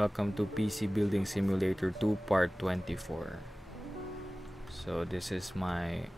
Welcome to PC Building Simulator 2 Part 24. So this is my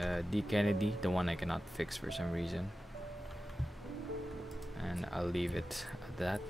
uh, D Kennedy, the one I cannot fix for some reason. And I'll leave it at that.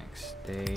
Next day.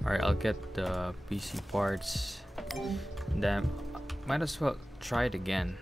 Alright, I'll get the PC parts. Then might as well try it again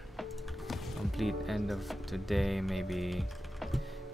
complete end of today maybe.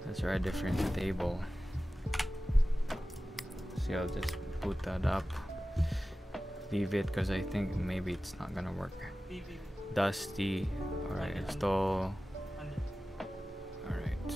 Let's try a different table. See I'll just put that up. Leave it because I think maybe it's not gonna work. Dusty. Alright install. Alright.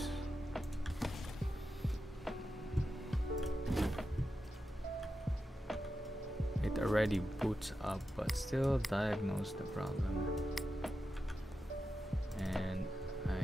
It already boots up but still diagnose the problem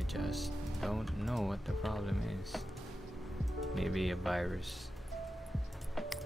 just don't know what the problem is. Maybe a virus.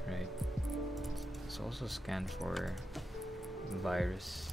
Right. Let's also scan for virus.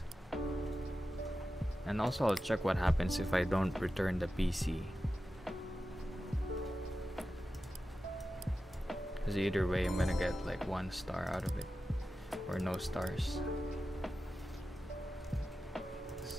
And also I'll check what happens if I don't return the PC. Because either way I'm gonna get like one star out of it. Or no stars.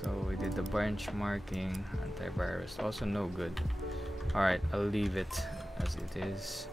So we did the benchmarking, antivirus, also no good. Alright, I'll leave it as it is.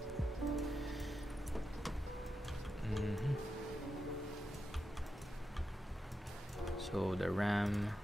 Mm -hmm. So the RAM.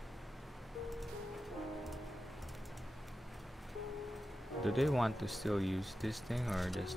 Do they want to still use this thing or just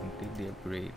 completely upgrade?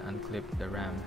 Unclip the RAM.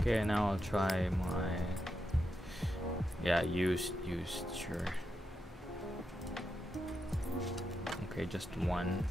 Okay, now I'll try my yeah used used sure. Okay, just one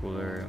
cooler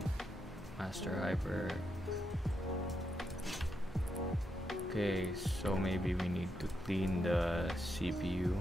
master hyper. Okay, so maybe we need to clean the CPU.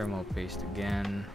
Thermal paste again.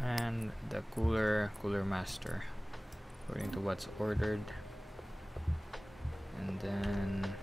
And the cooler, cooler master, according to what's ordered. And then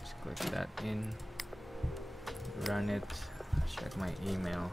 just click that in, run it, check my email.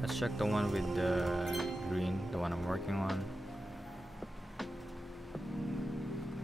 Let's check the one with the green, the one I'm working on.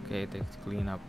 Okay, it takes cleanup.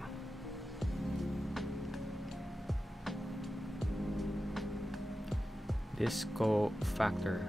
Disco factor.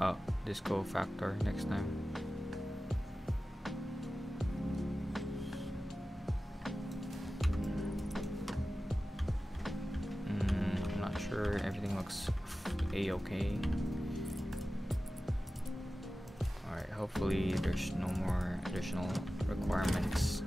Oh, disco factor next time. Mm, I'm not sure everything looks a-okay. Alright, hopefully there's no more additional requirements.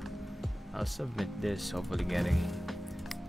I'll submit this, hopefully getting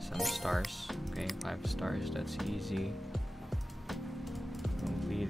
some stars. Okay, five stars, that's easy.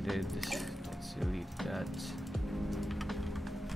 Completed. Let's delete that.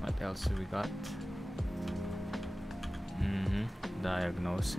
What else do we got? Mm -hmm. Diagnose.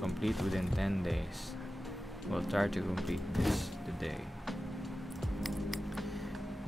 Complete within 10 days. We'll try to complete this today.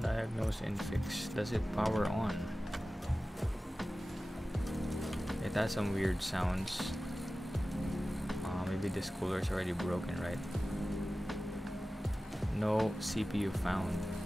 Diagnose and fix. Does it power on? It has some weird sounds. Uh, maybe this cooler is already broken, right? No CPU found.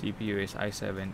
CPU is i7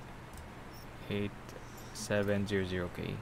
8700K.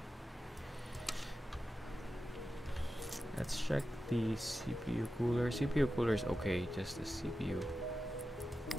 Let's check the CPU cooler. CPU cooler is okay, just the CPU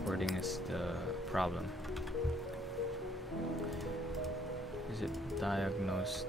porting is the problem. is it diagnosed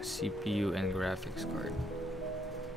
CPU and graphics card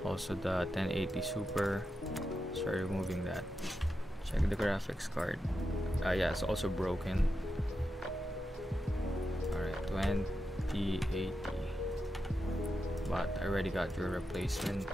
also the 1080 super start removing that check the graphics card. Uh, yeah it's also broken. Alright 2080 but I already got your replacement.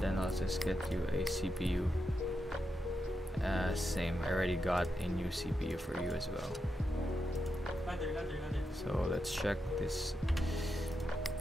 Then I'll just get you a CPU uh, same. I already got a new CPU for you as well. So let's check this.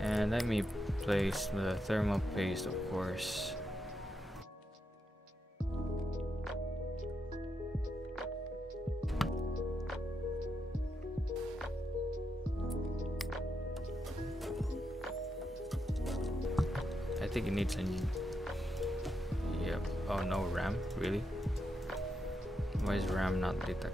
And let me place the thermal paste of course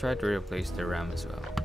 Try to replace the RAM as well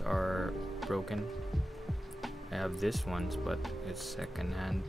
are broken. I have this ones, but it's second hand.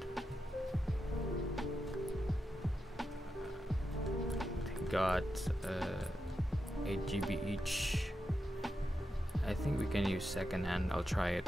Got uh, 8 GB each. I think we can use second hand. I'll try it.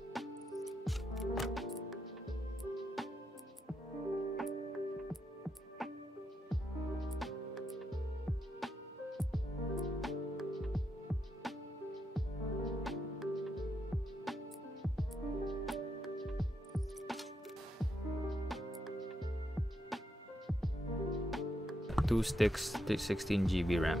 Sticks 16 GB RAM.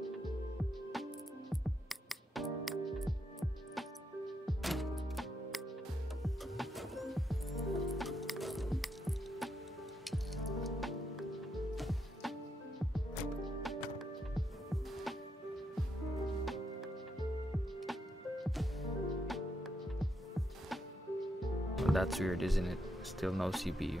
That's weird isn't it? Still no CPU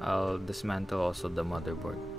I'll dismantle also the motherboard.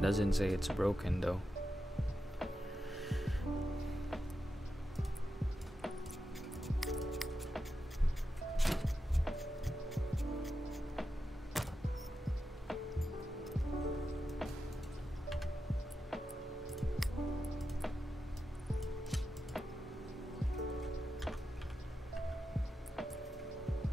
Doesn't say it's broken though.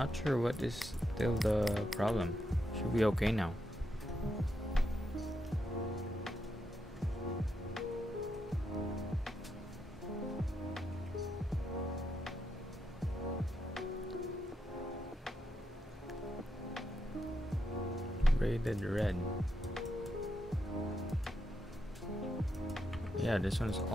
Not sure what is still the problem. Should be okay now.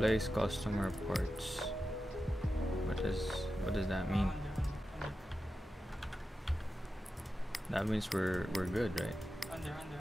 Replace customer parts. What does what does that mean? That means we're we're good, right? Under, under,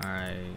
under. Alright.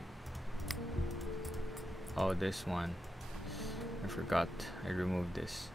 Oh, this one. I forgot. I removed this.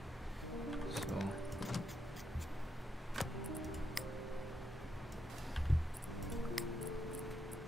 So.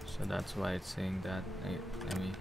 So that's why it's saying that. I, let me.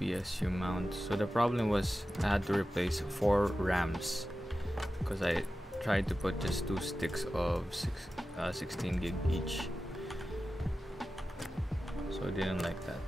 PSU mount. So the problem was I had to replace four RAMs because I tried to put just two sticks of six, uh, 16 gig each. So I didn't like that.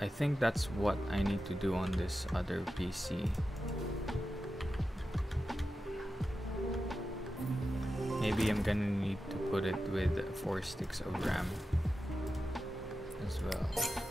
I think that's what I need to do on this other PC. Maybe I'm gonna need to put it with four sticks of RAM as well.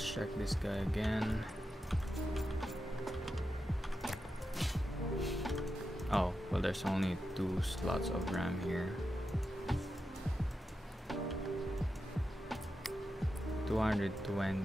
Let's check this guy again. Oh, well there's only two slots of RAM here. 220.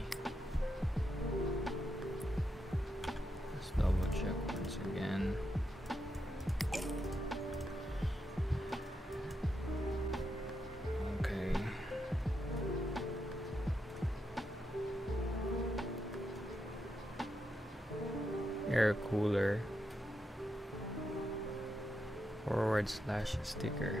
Sticker.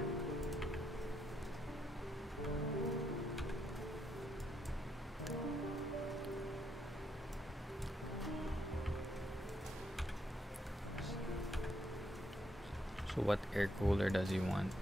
So what air cooler does he want?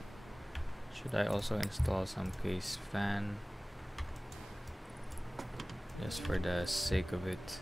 Should I also install some case fan? Just for the sake of it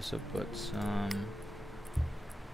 also put some.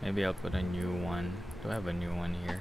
Maybe I'll put a new one. Do I have a new one here?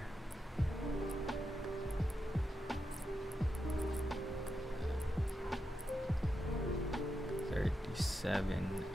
37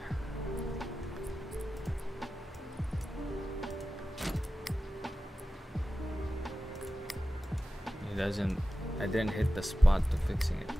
it doesn't I didn't hit the spot to fixing it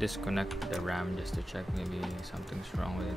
disconnect the RAM just to check maybe something's wrong with it?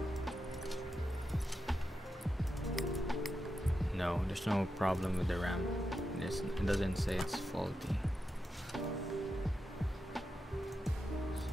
No, there's no problem with the RAM. it doesn't say it's faulty.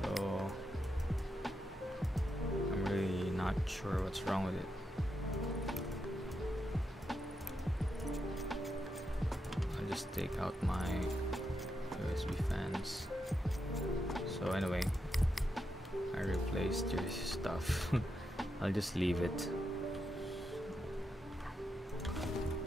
So I'm really not sure what's wrong with it. Stuff. I'll just leave it.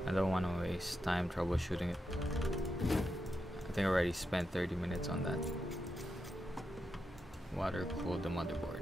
I don't want to waste time troubleshooting it. I think I already spent 30 minutes on that. Water cooled the motherboard.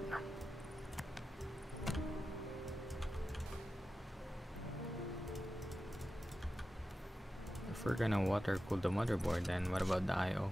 If we're gonna water cool the motherboard then what about the IO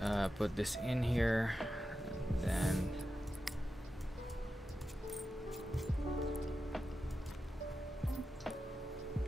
uh, put this in here then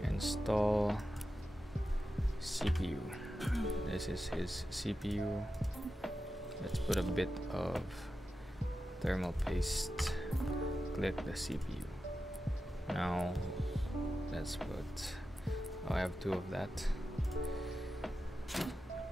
install CPU this is his CPU let's put a bit of thermal paste click the CPU now let's put oh, I have two of that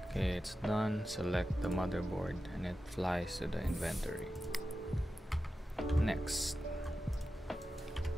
Okay, it's done. Select the motherboard and it flies to the inventory. Next,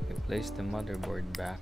we place the motherboard back.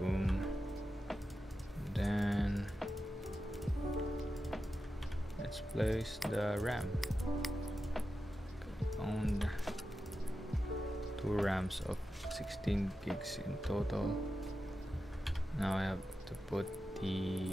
Boom. Then let's place the RAM. Owned two RAMs of 16 gigs in total now I have to put the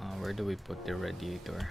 uh, where do we put the radiator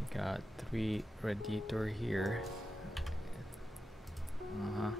we got three radiator here. Uh-huh.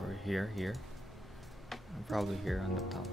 Or here here. Probably here on the top.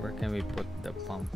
Where can we put the pump?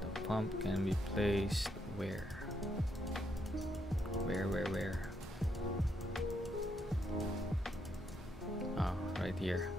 The pump can be placed where where, where, where? Oh, right here.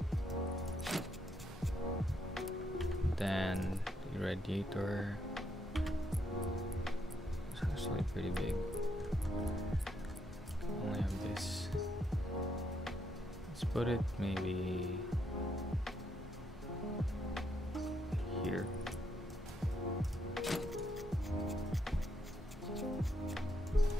Then the radiator is actually pretty big. Only have this. Let's put it maybe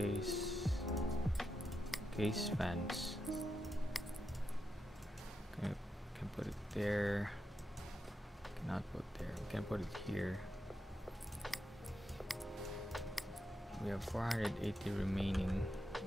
case case fans. Okay, can put it there. Cannot put there. We can put it here. We have 480 remaining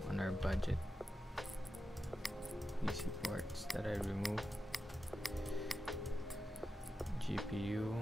on our budget. PC parts that I removed. GPU.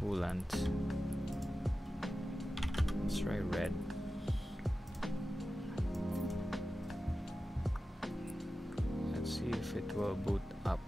Coolant. Let's try red. Let's see if it will boot up.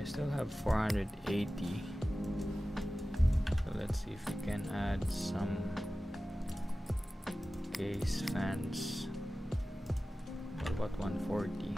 I still have 480. So let's see if we can add some case fans. What about 140?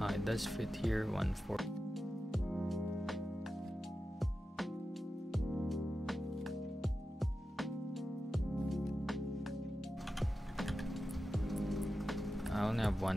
Ah, it does fit here 140.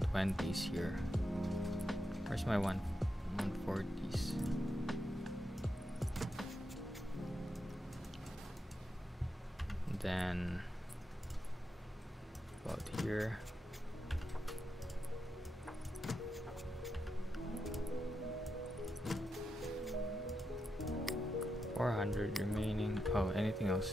120s here. Where's my one 140s?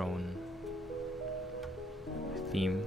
Monochrome theme,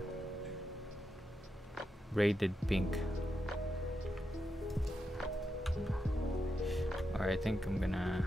braided pink. Or I think I'm gonna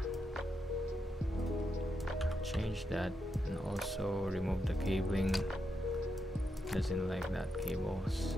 change that and also remove the cabling. Doesn't like that cables.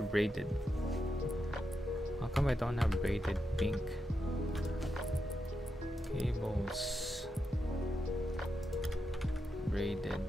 Braided? How come I don't have braided pink? Cables. Braided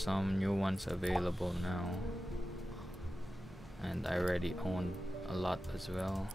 some new ones available now. And I already own a lot as well.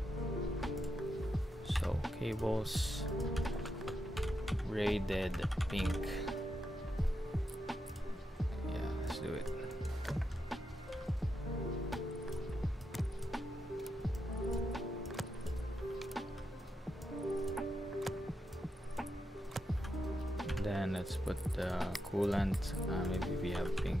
Put the coolant. Uh, maybe we have pink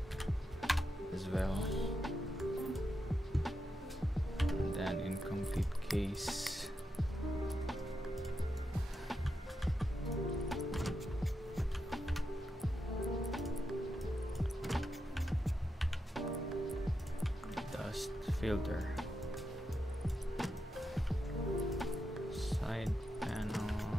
as well. And then incomplete case.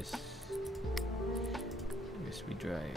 US USB drive.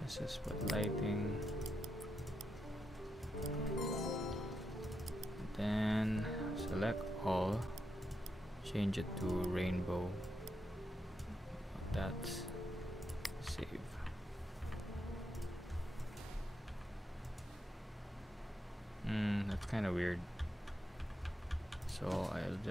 Let's just put lighting. Then select all, change it to rainbow.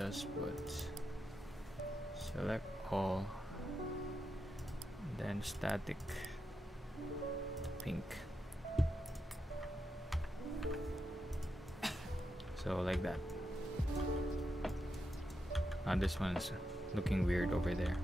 Just put select all then static pink. So like that. Now this one's looking weird over there.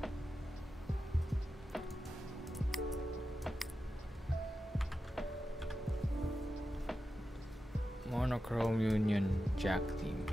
Monochrome union jack theme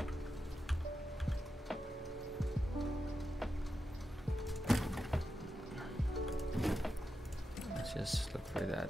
just look for that.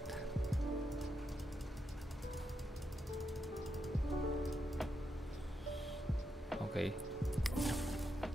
Okay.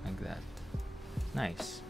Like that. Nice.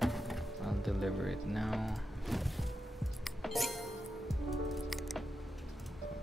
I'll deliver it now.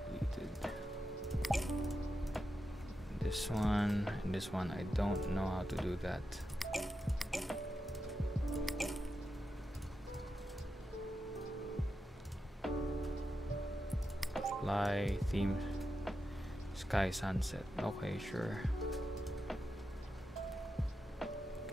Completed. This one and this one. I don't know how to do that theme sky sunset. Okay sure.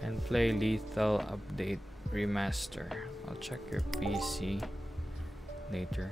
Can play lethal update remaster. I'll check your PC later.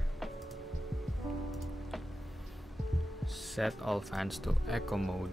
Set all fans to echo mode.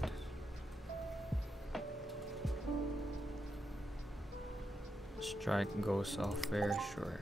Strike go software sure.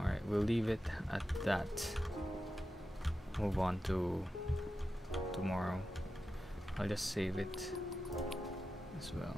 Alright we'll leave it at that move on to tomorrow. I'll just save it as well.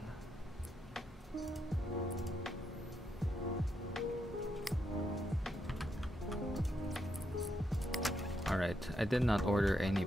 Alright I did not order any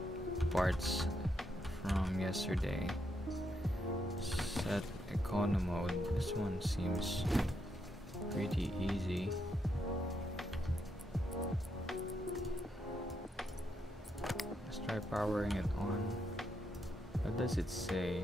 parts from yesterday. Set econo mode. This one seems pretty easy try powering it on. What does it say?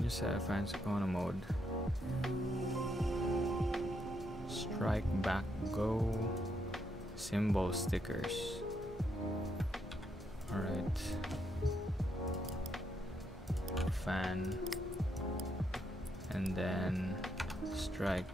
You set advanced econo mode. Strike back go. Symbol stickers. Alright. Fan. And then strike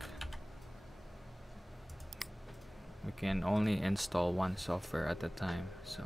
we can only install one software at a time so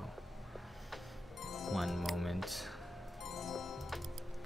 one moment.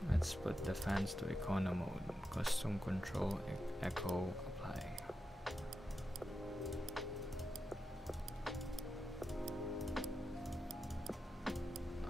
Let's put the fans to econo mode. Custom control e echo apply.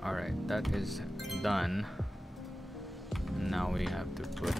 Alright that is done. Now we have to put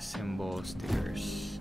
symbol stickers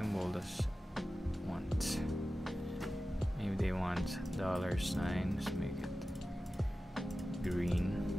symbol does want. Maybe they want dollar signs make it green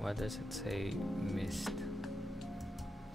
what does it say missed?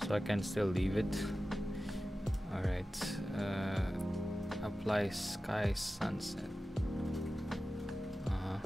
So I can still leave it. Alright uh, apply sky sunset. Uh-huh.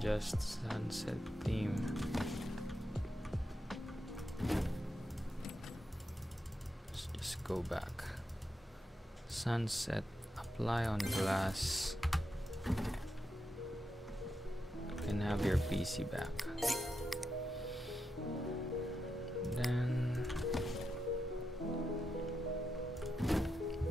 Just sunset theme. Let's just go back sunset apply on glass can have your PC back. Then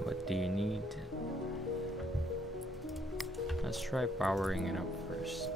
what do you need? Let's try powering it up first.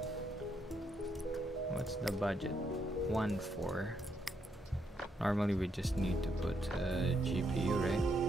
What's the budget? One four. Normally we just need to put uh, a GPU right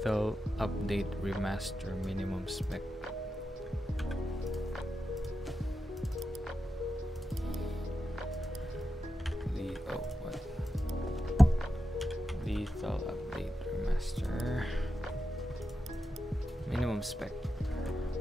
lethal update remaster minimum spec. The oh what? Update remaster. Minimum spec.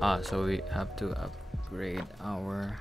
Ah so we have to upgrade our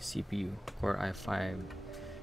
CPU Core i5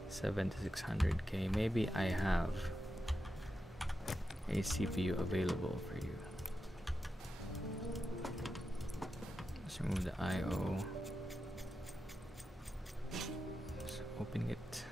7600K maybe I have a CPU available for you. Let's remove the IO let's open it.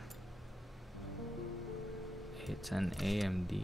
It's an AMD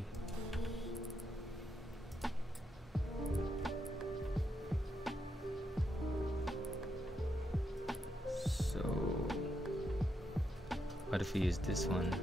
so what if we use this one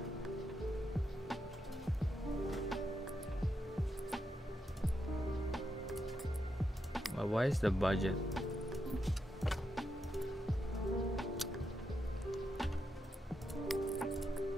the budget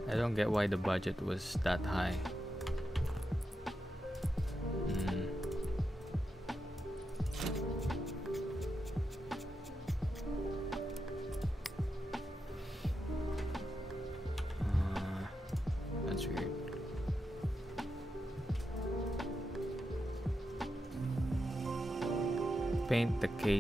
I don't get why the budget was that high.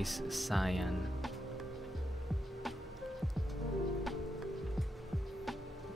Cyan.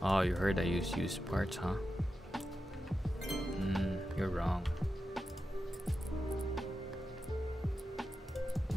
Oh, you heard I use used parts, huh? Hmm, you're wrong.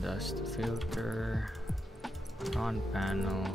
Dust filter, front panel.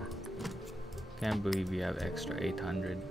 Can't believe we have extra 800.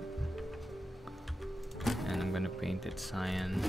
And I'm gonna paint it cyan.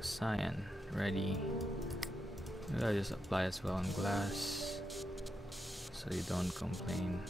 Cyan, ready. I'll just apply as well on glass so you don't complain.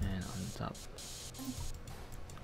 and on top.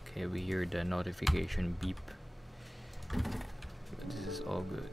Okay we hear the notification beep. But this is all good.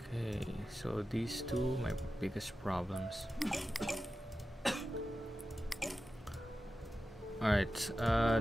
Okay so these two my biggest problems alright uh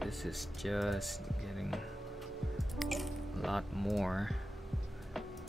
this is just getting a lot more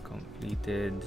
completed.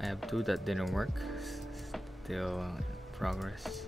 I have two that didn't work. Still in progress.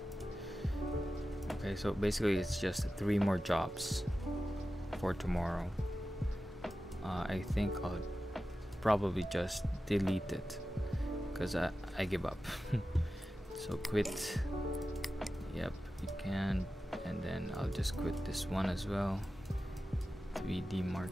Okay so basically it's just three more jobs for tomorrow. Uh, I think I'll probably just delete it because I, I give up. So quit. Yep can and then I'll just quit this one as well. 3d mark.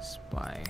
Spy.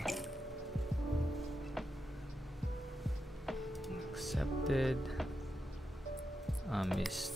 Accepted. Uh, missed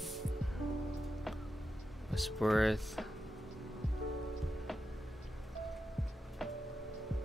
was worth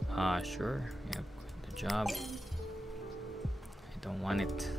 ah uh, sure. Yep quit the job. I don't want it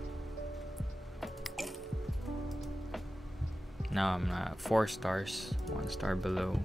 now I'm at four stars one star below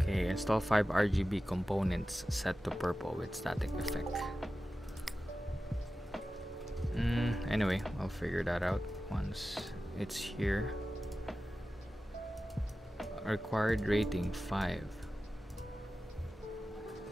okay install five RGB components set to purple with static effect Mm, anyway, I'll figure that out once it's here. Required rating 5.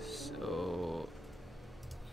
So,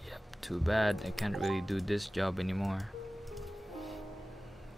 yep, too bad. I can't really do this job anymore.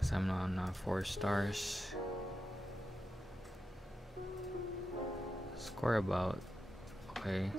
Because I'm on uh, 4 stars. Score about. Okay.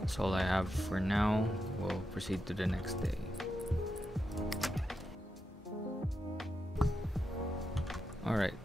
That's all I have for now. We'll proceed to the next day.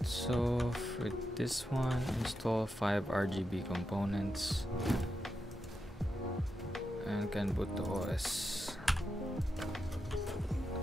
So for this one, install 5 RGB components. And can boot the OS.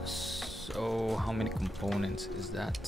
So how many components is that?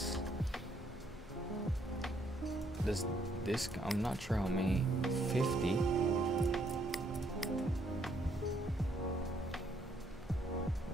Does this I'm not sure how many. 50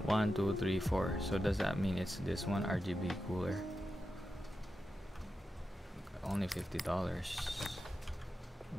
one two three four. So does that mean it's this one RGB cooler only fifty dollars.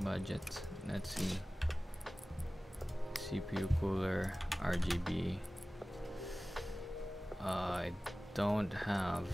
Budget let's see. CPU cooler RGB uh, I don't have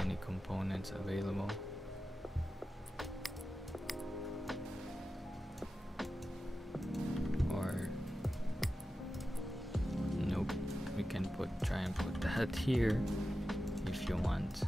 any components available. Or nope we can put try and put that here if you want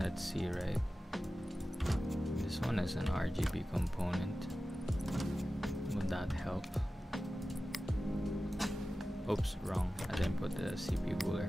let's see right? This one is an RGB component. Would that help? Oops wrong. I didn't put the CPU cooler.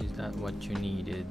Is that what you needed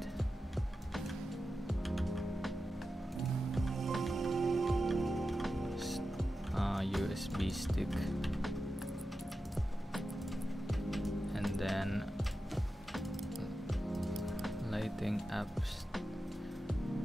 apps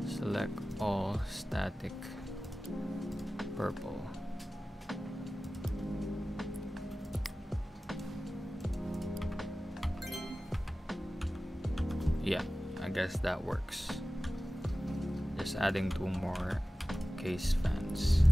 select all static purple. Yeah I guess that works. Just adding two more case fans.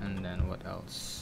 And then what else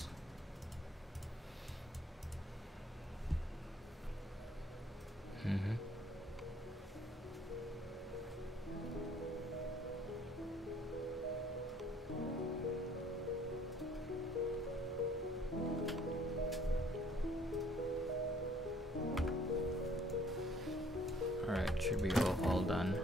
should be all, all done.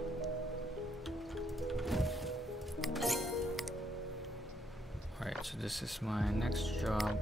Alright, so this is my next job.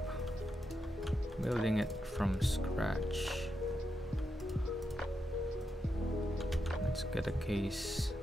Building it from scratch. Let's get a case.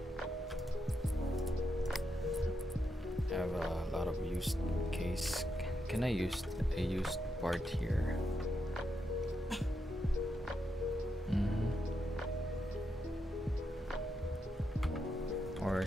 I have a lot of used case. Can I use a used part here?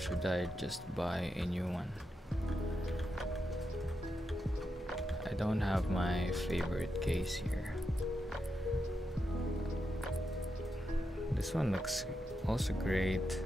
Should I just buy a new one? I don't have my favorite case here. This one looks also great.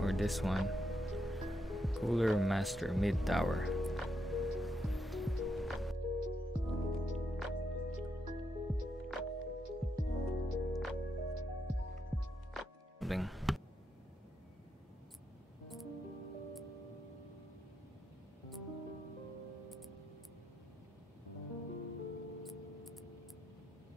Or this one. Cooler Master Mid Tower.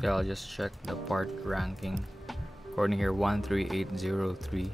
Yeah, I'll just check the part ranking. According here, 13803.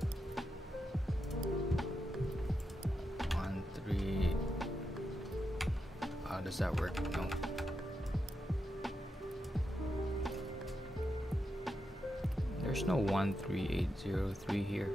1, 3. How uh, does that work? No. There's no 13803 here.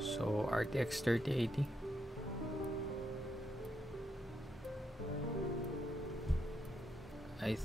So RTX 3080.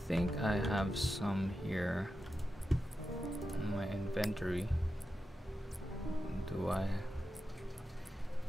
Think I have some here in my inventory. Do I?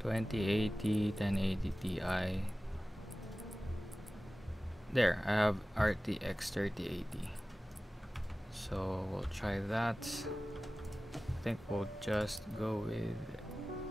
2080 1080 Ti there I have RTX 3080 so we'll try that. I think we'll just go with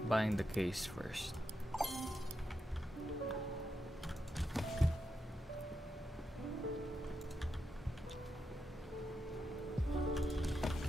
buying the case first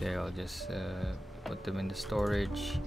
okay I'll just uh, put them in the storage.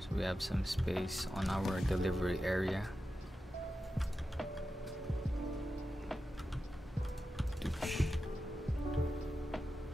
So we have some space on our delivery area.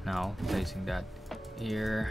Now placing that here.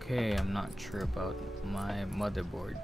Okay I'm not sure about my motherboard.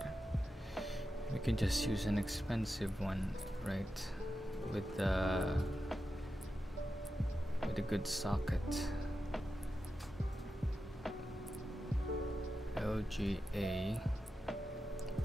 We can just use an expensive one right? With the with a good socket. LGA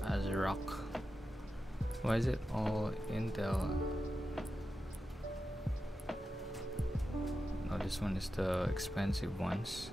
ASRock why is it all Intel No, this one is the expensive ones.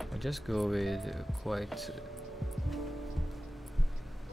I'll just go with quite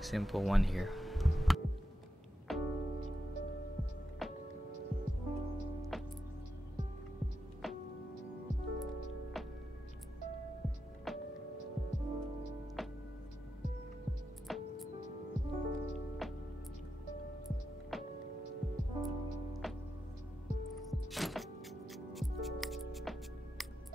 simple one here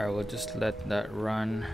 Alright, we'll just let that run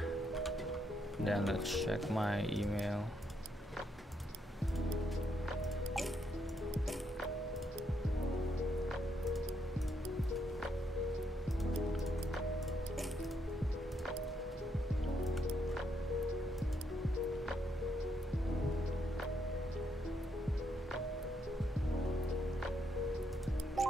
then let's check my email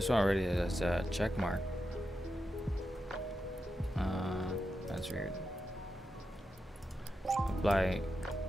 this one already has a check mark. Weird. Apply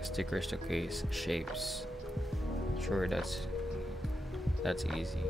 stickers to case shapes. Sure, that's that's easy.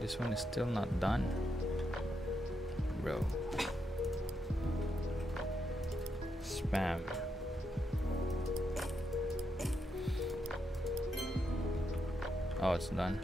This one is still not done, bro. Spam. Oh, it's done.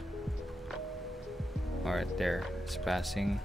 Alright, there. It's passing.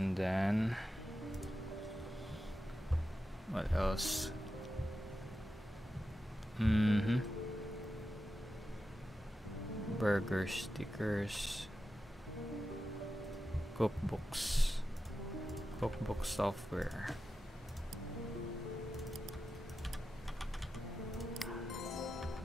And then... What else? Mm-hmm. Burger stickers. Cookbooks. Cookbook software.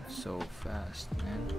so fast, man.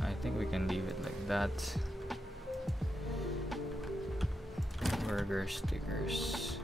I think we can leave it like that. Burger stickers.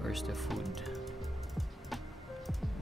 Where's the food?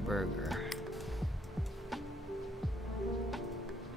Burger.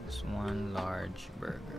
This one large burger.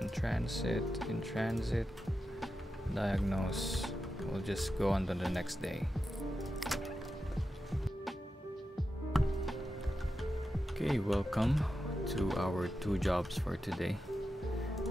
In transit. In transit. Diagnose. We'll just go on to the next day. Okay, welcome to our two jobs for today.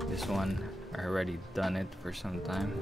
This one, I already done it for some time.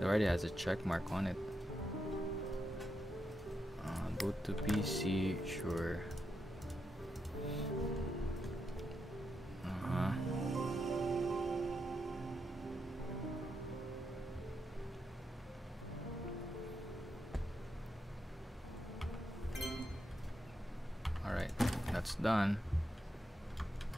It already has a check mark on it. Uh, boot to PC, sure.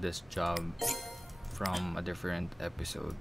This job from a different episode.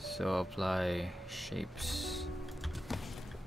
So apply shapes.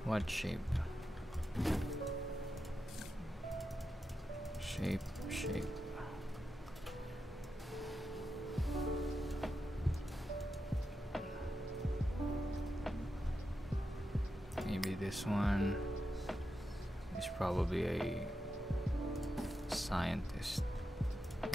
What shape? Shape, shape. Maybe this one is probably a scientist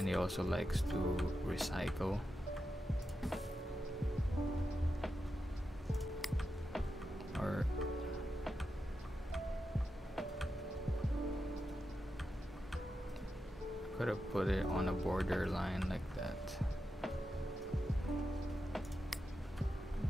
and he also likes to recycle. Or could have put it on a borderline like that.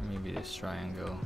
Maybe this triangle.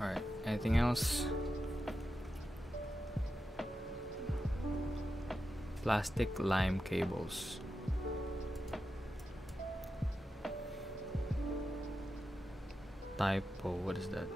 Alright, anything else? Plastic lime cables. Typo, what is that?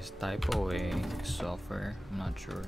Is typo a software? I'm not sure.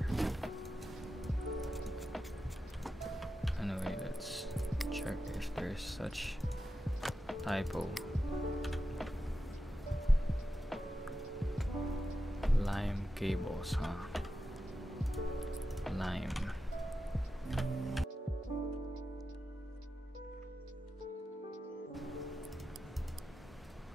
Anyway, let's check if there's such typo.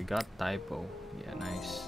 We got typo. Yeah, nice.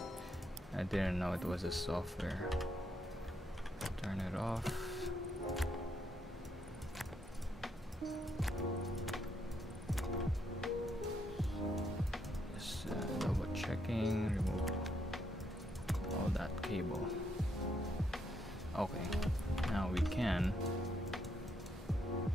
I didn't know it was a software. Turn it off. Just uh, double checking, remove all the cable. Okay, now we can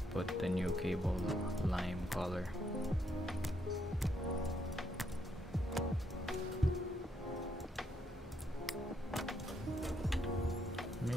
put the new cable lime color.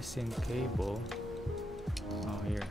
Missing cable. Oh, here.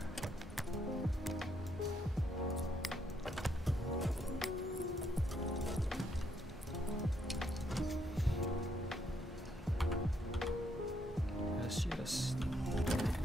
Yes, yes.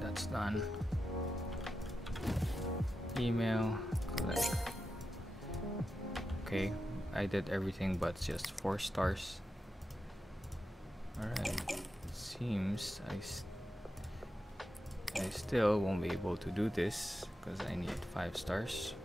That's done. Email, collect. Okay, I did everything but just four stars. Alright, seems I, still won't be able to do this because I need five stars.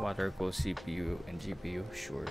Water cool CPU and GPU, sure.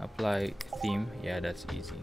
Apply theme, yeah, that's easy.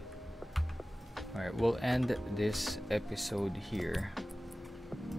Alright, we'll end this episode here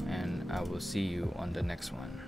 and I will see you on the next one.